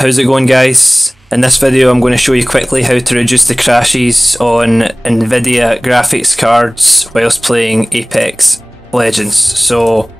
How's it going guys? In this video I'm going to show you quickly how to reduce the crashes on Nvidia graphics cards whilst playing Apex Legends. So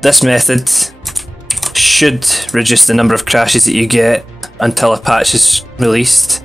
this method should reduce the number of crashes that you get until a patch is released.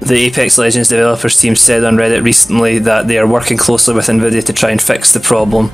The Apex Legends developers team said on Reddit recently that they are working closely with Nvidia to try and fix the problem,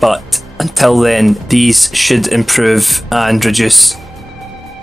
but until then, these should improve and reduce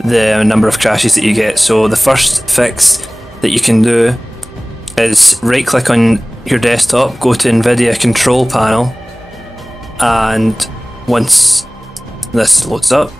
the number of crashes that you get. So the first fix that you can do is right click on your desktop, go to NVIDIA control panel, and once this loads up,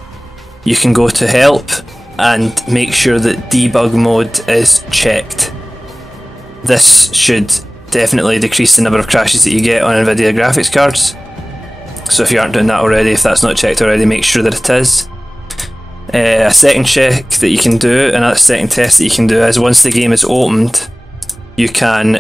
you can go to help and make sure that debug mode is checked. This should definitely decrease the number of crashes that you get on NVIDIA graphics cards. So if you aren't doing that already, if that's not checked already, make sure that it is. Uh, a second check that you can do, and a second test that you can do is once the game is opened, you can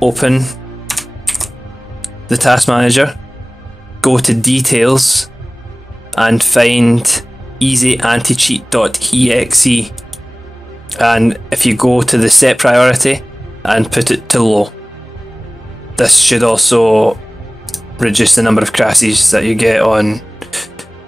open the task manager, go to details, and find easyanticheat.exe. And if you go to the set priority and put it to low, this should also reduce the number of crashes that you get on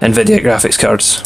NVIDIA graphics cards.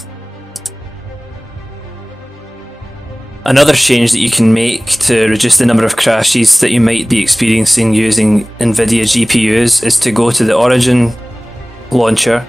Another change that you can make to reduce the number of crashes that you might be experiencing using NVIDIA GPUs is to go to the Origin launcher,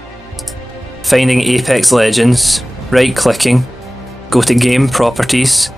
finding Apex Legends, right clicking, go to Game Properties,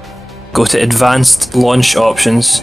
go to Advanced Launch Options,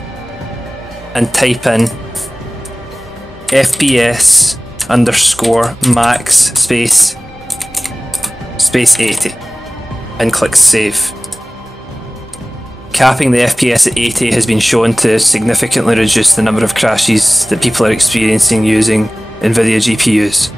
and type in FPS underscore max space space 80 and click save. Capping the FPS at 80 has been shown to significantly reduce the number of crashes that people are experiencing using NVIDIA GPUs.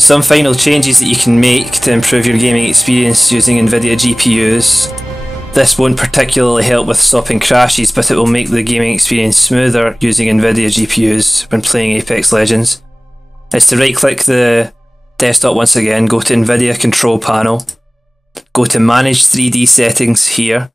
Some final changes that you can make to improve your gaming experience using NVIDIA GPUs this won't particularly help with stopping crashes, but it will make the gaming experience smoother using Nvidia GPUs when playing Apex Legends. Is to right click the desktop once again, go to Nvidia control panel, go to manage 3D settings here.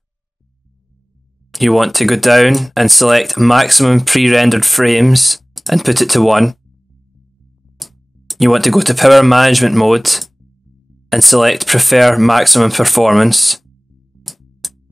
You want to go down and select maximum pre-rendered frames and put it to 1. You want to go to power management mode and select prefer maximum performance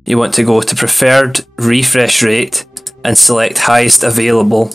you want to go to preferred refresh rate and select highest available.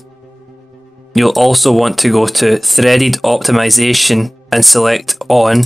You'll also want to go to threaded optimization and select on.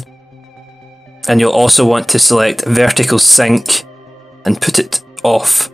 And you'll also want to select vertical sync and put it off.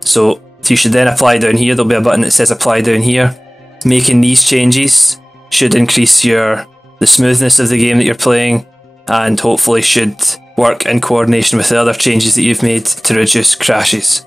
So you should then apply down here. There'll be a button that says apply down here. Making these changes should increase your the smoothness of the game that you're playing and hopefully should work in coordination with the other changes that you've made to reduce crashes.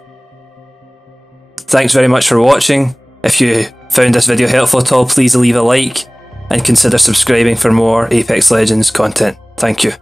Thanks very much for watching. If you found this video helpful at all, please leave a like and consider subscribing for more Apex Legends content. Thank you.